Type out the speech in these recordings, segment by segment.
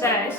Cześć!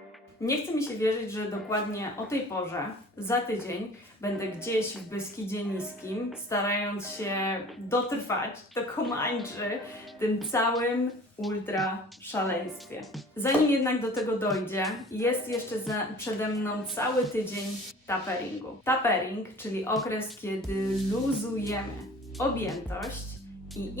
Nie chce mi się wierzyć, że dokładnie o tej porze, za tydzień, będę gdzieś w Beskidzie Niskim, starając się dotrwać do Komańczy tym całym ultra szaleństwie. Zanim jednak do tego dojdzie, jest jeszcze za, przede mną cały tydzień taperingu. Tapering, czyli okres, kiedy luzujemy objętość i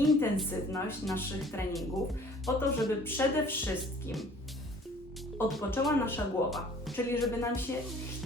intensywność naszych treningów, po to, żeby przede wszystkim odpoczęła nasza głowa, czyli żeby nam się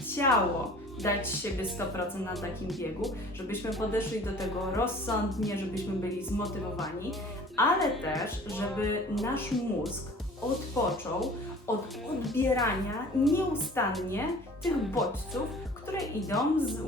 chciało dać siebie 100% na takim biegu, żebyśmy podeszli do tego rozsądnie, żebyśmy byli zmotywowani, ale też, żeby nasz mózg odpoczął od odbierania nieustannie tych bodźców, które idą z,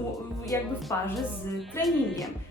jakby w parze z treningiem.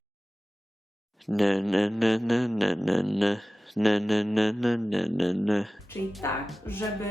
Czyli tak, żeby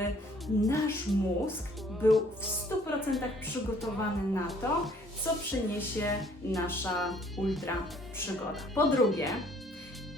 nasz mózg był w 100% przygotowany na to, co przyniesie nasza ultra przygoda. Po drugie,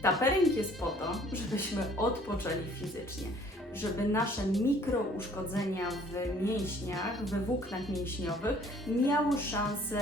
tapering jest po to, żebyśmy odpoczęli fizycznie, żeby nasze mikrouszkodzenia w mięśniach, we włóknach mięśniowych miały szansę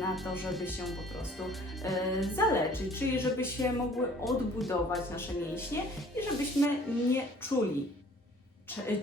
na to, żeby się po prostu e, zaleczyć, czyli żeby się mogły odbudować nasze mięśnie i żebyśmy nie czuli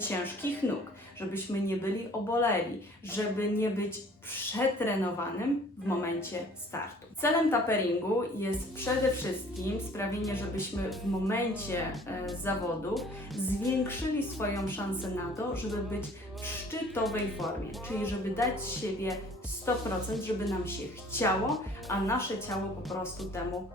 ciężkich nóg, żebyśmy nie byli oboleli, żeby nie być przetrenowanym w momencie startu. Celem taperingu jest przede wszystkim sprawienie, żebyśmy w momencie e, zawodów zwiększyli swoją szansę na to, żeby być w szczytowej formie, czyli żeby dać z siebie 100%, żeby nam się chciało, a nasze ciało po prostu temu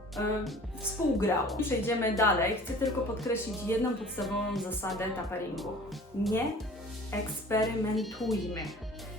e, współgrało. Przejdziemy dalej. Chcę tylko podkreślić jedną podstawową zasadę taperingu. Nie eksperymentujmy.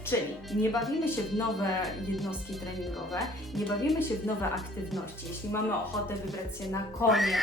Czyli nie bawimy się w nowe jednostki treningowe, nie bawimy się w nowe aktywności. Jeśli mamy ochotę wybrać się na konie,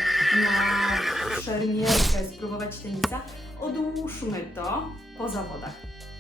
na szermierkę, spróbować tenisa, odłóżmy to po zawodach,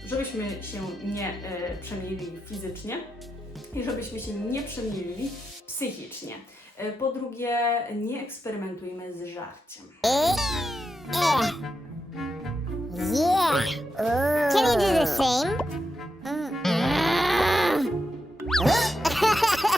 żebyśmy się nie e, przemielili fizycznie i żebyśmy się nie przemielili psychicznie. E, Po drugie, nie eksperymentujmy z żarciem. Yeah. Can you do the same?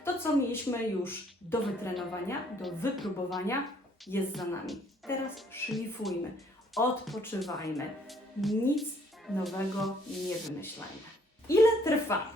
To, co mieliśmy już do wytrenowania, do wypróbowania, jest za nami. Teraz szlifujmy, odpoczywajmy, nic nowego nie wymyślajmy. Ile trwa?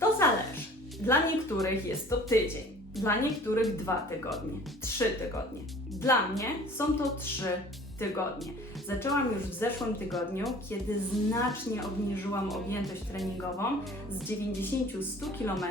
To zależy. Dla niektórych jest to tydzień, dla niektórych dwa tygodnie, trzy tygodnie. Dla mnie są to trzy tygodnie. Zaczęłam już w zeszłym tygodniu, kiedy znacznie obniżyłam objętość treningową z 90-100 km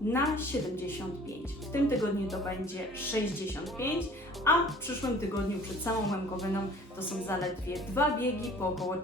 na 75. W tym tygodniu to będzie 65, a w przyszłym tygodniu przed samą Łękowyną to są zaledwie dwa biegi po około 40-60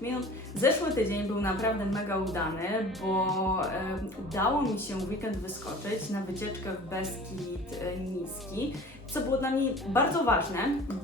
minut. Zeszły tydzień był naprawdę mega udany, bo e, udało mi się weekend wyskoczyć na wycieczkę w Beskid e, Niski, co było dla mnie bardzo ważne,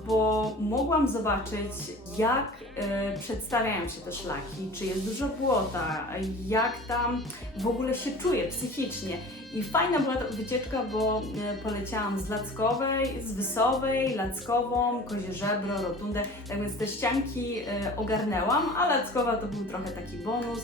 bo mogłam zobaczyć, jak e, przedstawiają się te szlaki, czy jest dużo błota, jak tam w ogóle się czuję psychicznie. I fajna była ta wycieczka, bo e, poleciałam z Lackowej, z Wysowej, Lackową, Kozie Żebro, Rotundę, tak więc te ścianki e, ogarnęłam, a Lackowa to był trochę taki bonus.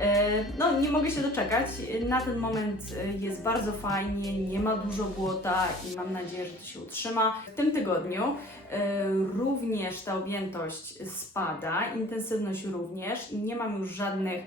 E, No, nie mogę się doczekać. Na ten moment e, jest bardzo fajnie, nie ma dużo błota i mam nadzieję, że to się utrzyma. W tym tygodniu e, również ta objętość spada, intensywność również. Nie mam już żadnych,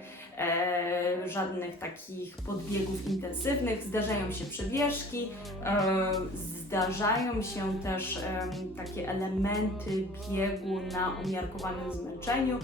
żadnych takich podbiegów intensywnych. Zdarzają się przebieżki, e, zdarzają się też takie elementy biegu na umiarkowanym zmęczeniu.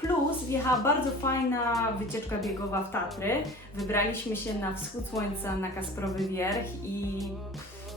Plus wjechała bardzo fajna wycieczka biegowa w Tatry. Wybraliśmy się na wschód słońca na Kasprowy Wierch i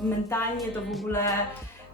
mentalnie to w ogóle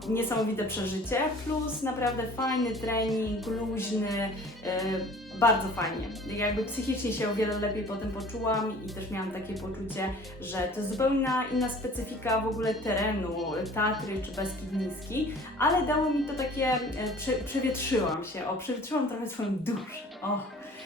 niesamowite przeżycie. Plus naprawdę fajny trening, luźny, yy, bardzo fajnie. Jakby psychicznie się o wiele lepiej potem poczułam i też miałam takie poczucie, że to jest zupełnie inna, specyfika w ogóle terenu, Tatry czy Beskid Niski, ale dało mi to takie, prze, przewietrzyłam się, o, przewietrzyłam trochę swoją duszę, o,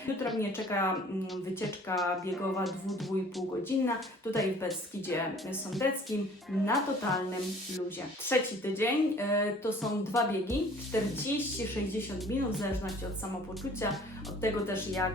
Jutro mnie czeka mm, wycieczka biegowa 2-2,5 godzinna tutaj w Beskidzie Sądeckim na totalnym luzie. Trzeci tydzień y, to są dwa biegi, 40-60 minut w zależności od samopoczucia, od tego też jak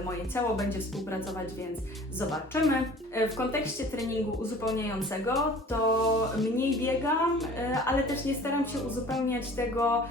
y, moje ciało będzie współpracować, więc zobaczymy. Y, W kontekście treningu uzupełniającego to mniej biegam, ale też nie staram się uzupełniać tego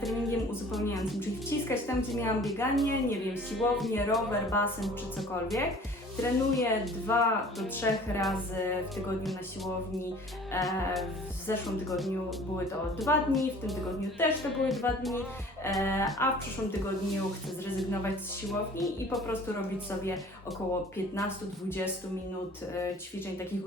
treningiem uzupełniającym, czyli wciskać tam, gdzie miałam bieganie, nie wiem, siłownię, rower, basen czy cokolwiek. Trenuję dwa do trzech razy w tygodniu na siłowni. E, w zeszłym tygodniu były to dwa dni, w tym tygodniu też to były dwa dni, e, a w przyszłym tygodniu chcę zrezygnować z siłowni i po prostu robić sobie około 15-20 minut e, ćwiczeń takich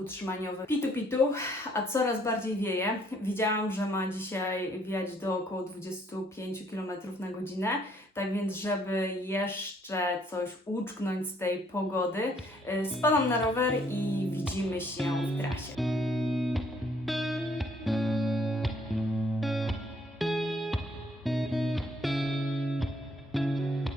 utrzymaniowych. Pitu pitu, a coraz bardziej wieje. Widziałam, że ma dzisiaj wiać do około 25 km na godzinę. Tak więc, żeby jeszcze coś uczknąć z tej pogody, y, spadam na rower i widzimy się w trasie.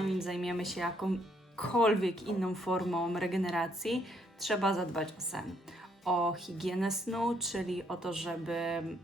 Zanim zajmiemy się jakąkolwiek inną formą regeneracji, trzeba zadbać o sen. O higienę snu, czyli o to, żeby mm,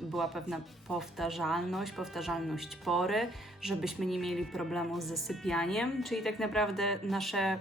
była pewna powtarzalność, powtarzalność pory, żebyśmy nie mieli problemu z zasypianiem, czyli tak naprawdę nasze y,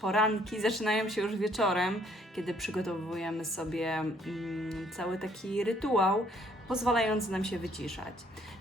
poranki zaczynają się już wieczorem, kiedy przygotowujemy sobie mm, cały taki rytuał, pozwalający nam się wyciszać.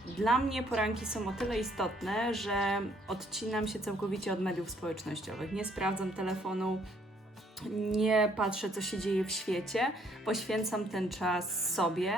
Dla mnie poranki są o tyle istotne, że odcinam się całkowicie od mediów społecznościowych. Nie sprawdzam telefonu, nie patrzę, co się dzieje w świecie, poświęcam ten czas sobie.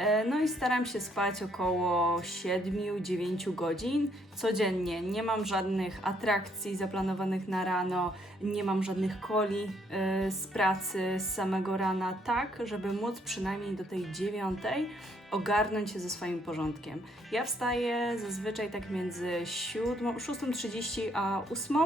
E, No i staram się spać około 7-9 godzin codziennie. Nie mam żadnych atrakcji zaplanowanych na rano, nie mam żadnych coli e, z pracy z samego rana, tak, żeby móc przynajmniej do tej dziewiątej ogarnąć się ze swoim porządkiem. Ja wstaję zazwyczaj tak między 7, 6.30 a 8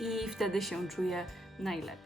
i wtedy się czuję najlepiej.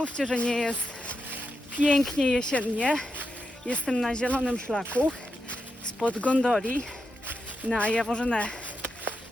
Mówcie, że nie jest pięknie jesiennie. Jestem na zielonym szlaku spod gondoli na Jaworzynę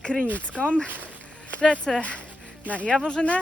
Krynicką. Lecę na Jaworzynę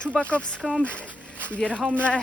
Czubakowską, Wierchomle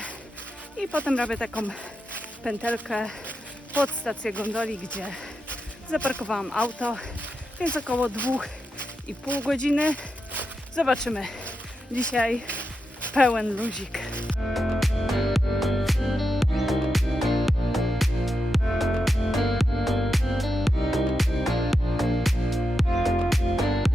i potem robię taką pętelkę pod stację gondoli, gdzie zaparkowałam auto, więc około 2,5 godziny. Zobaczymy. Dzisiaj pełen luzik.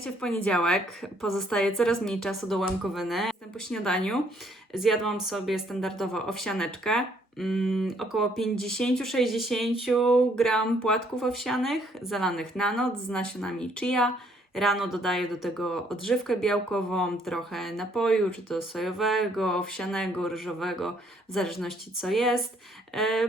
Witajcie w poniedziałek. Pozostaje coraz mniej czasu do łamkowiny. Jestem po śniadaniu. Zjadłam sobie standardowo owsianeczkę. Mm, około 50-60 gram płatków owsianych zalanych na noc z nasionami chia. Rano dodaję do tego odżywkę białkową, trochę napoju, czy to sojowego, owsianego, ryżowego, w zależności co jest. E,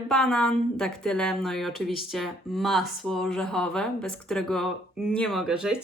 banan, daktylem, no i oczywiście masło orzechowe, bez którego nie mogę żyć.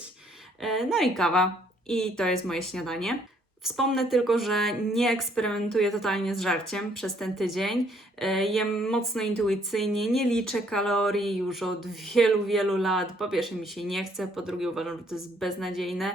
E, No i kawa. I to jest moje śniadanie. Wspomnę tylko, że nie eksperymentuję totalnie z żarciem przez ten tydzień. E, Jem mocno intuicyjnie, nie liczę kalorii już od wielu, wielu lat. Po pierwsze mi się nie chce, po drugie uważam, że to jest beznadziejne,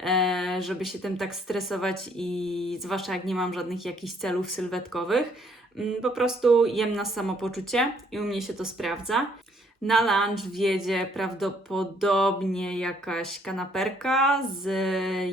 e, żeby się tym tak stresować i zwłaszcza jak nie mam żadnych jakichś celów sylwetkowych. Mm, Po prostu jem na samopoczucie i u mnie się to sprawdza. Na lunch wjedzie prawdopodobnie jakaś kanaperka z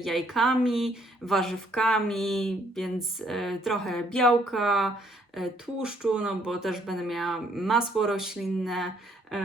jajkami, warzywkami, więc e, trochę białka, e, tłuszczu, no bo też będę miała masło roślinne. E,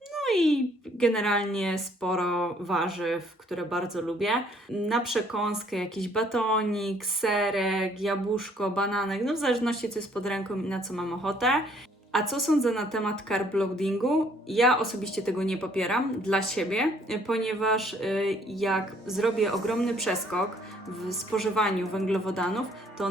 no i generalnie sporo warzyw, które bardzo lubię. Na przekąskę jakiś batonik, serek, jabłuszko, bananek, no w zależności co jest pod ręką i na co mam ochotę. A co sądzę na temat carb loadingu? Ja osobiście tego nie popieram dla siebie, y, ponieważ y, jak zrobię ogromny przeskok w spożywaniu węglowodanów, to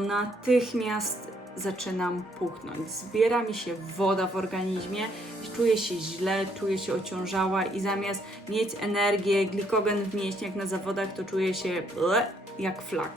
natychmiast zaczynam puchnąć. Zbiera mi się woda w organizmie, czuję się źle, czuję się ociążała i zamiast mieć energię, glikogen w mięśniach na zawodach, to czuję się ble, jak flak.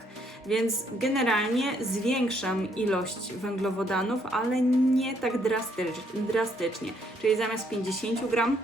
Więc generalnie zwiększam ilość węglowodanów, ale nie tak drastycz- drastycznie. Czyli zamiast 50 gram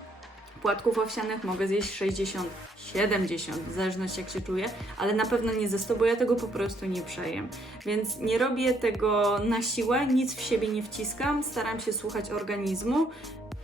płatków owsianych mogę zjeść 60, 70, w zależności jak się czuję, ale na pewno nie ze 100, bo ja tego po prostu nie przejem. Więc nie robię tego na siłę, nic w siebie nie wciskam, staram się słuchać organizmu.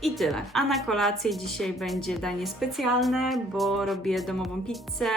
I tyle. A na kolację dzisiaj będzie danie specjalne, bo robię domową pizzę.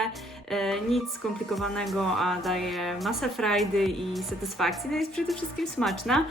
E, nic skomplikowanego, a daje masę frajdy i satysfakcji. No jest przede wszystkim smaczna.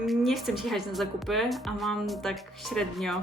Mm, nie chcę jechać na zakupy, a mam tak średnio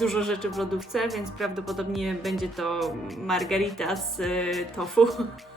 dużo rzeczy w lodówce, więc prawdopodobnie będzie to margarita z y, tofu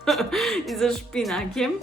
i ze szpinakiem.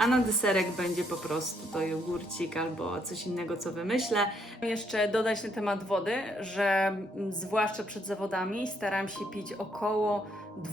A na deserek będzie po prostu to jogurcik albo coś innego, co wymyślę. Jeszcze dodać na temat wody, że zwłaszcza przed zawodami staram się pić około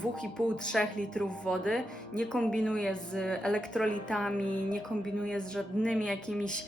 2,5-3 litrów wody. Nie kombinuję z elektrolitami, nie kombinuję z żadnymi jakimiś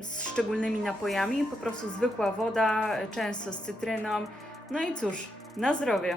z szczególnymi napojami. Po prostu zwykła woda, często z cytryną. No i cóż, na zdrowie.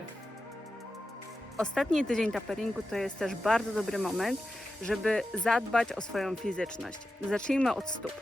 Ostatni tydzień taperingu to jest też bardzo dobry moment, żeby zadbać o swoją fizyczność. Zacznijmy od stóp.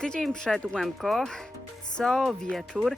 Tydzień przed łemko, co wieczór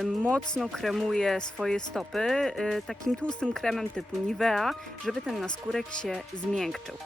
y, mocno kremuję swoje stopy y, takim tłustym kremem typu Nivea, żeby ten naskórek się zmiękczył. Y,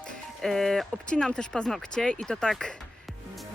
obcinam też paznokcie i to tak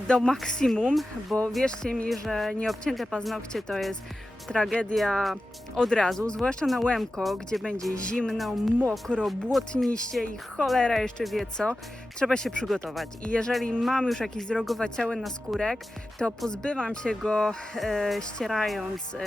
do maksimum, bo wierzcie mi, że nieobcięte paznokcie to jest tragedia od razu, zwłaszcza na Łemko, gdzie będzie zimno, mokro, błotniście i cholera jeszcze wie co, trzeba się przygotować. I jeżeli mam już jakiś zdrogowaciały naskórek, to pozbywam się go e, ścierając e,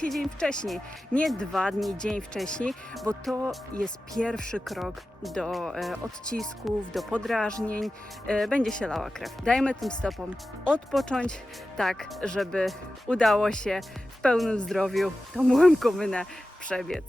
tydzień wcześniej, nie dwa dni, dzień wcześniej, bo to jest pierwszy krok do e, odcisków, do podrażnień, e, będzie się lała krew. Dajmy tym stopom odpocząć tak, żeby udało się w pełnym zdrowiu tą łemkowynę przebiec.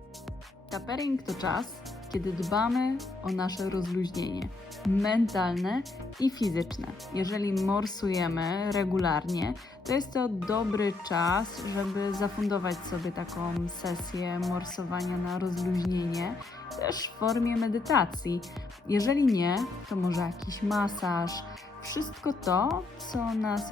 Tapering to czas, kiedy dbamy o nasze rozluźnienie mentalne i fizyczne. Jeżeli morsujemy regularnie, to jest to dobry czas, żeby zafundować sobie taką sesję morsowania na rozluźnienie, też w formie medytacji. Jeżeli nie, to może jakiś masaż. Wszystko to, co nas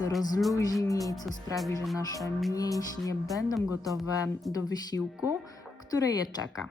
rozluźni, co sprawi, że nasze mięśnie będą gotowe do wysiłku, który je czeka.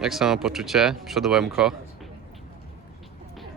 Jak samopoczucie przed łemko?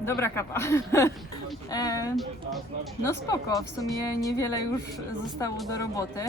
Dobra kapa. e, no spoko, w sumie niewiele już zostało do roboty.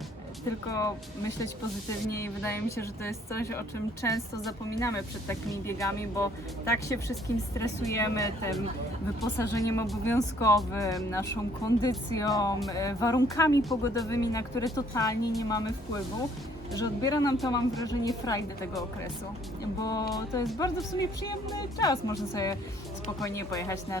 tylko myśleć pozytywnie i wydaje mi się, że to jest coś, o czym często zapominamy przed takimi biegami, bo tak się wszystkim stresujemy, tym wyposażeniem obowiązkowym, naszą kondycją, e, warunkami pogodowymi, na które totalnie nie mamy wpływu, że odbiera nam to, mam wrażenie, frajdę tego okresu, bo to jest bardzo w sumie przyjemny czas. Można sobie spokojnie pojechać na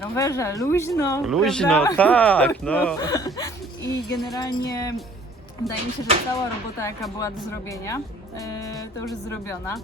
rowerze, luźno. Luźno, prawda? tak, no. I generalnie wydaje mi się, że cała robota, jaka była do zrobienia, e, to już jest zrobiona.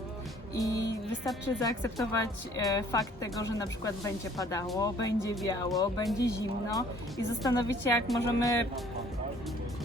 I wystarczy zaakceptować e, fakt tego, że na przykład będzie padało, będzie wiało, będzie zimno i zastanowić się, jak możemy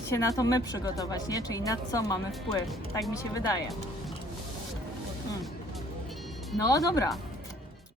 się na to my przygotować, nie? Czyli na co mamy wpływ. Tak mi się wydaje. Mm. No dobra,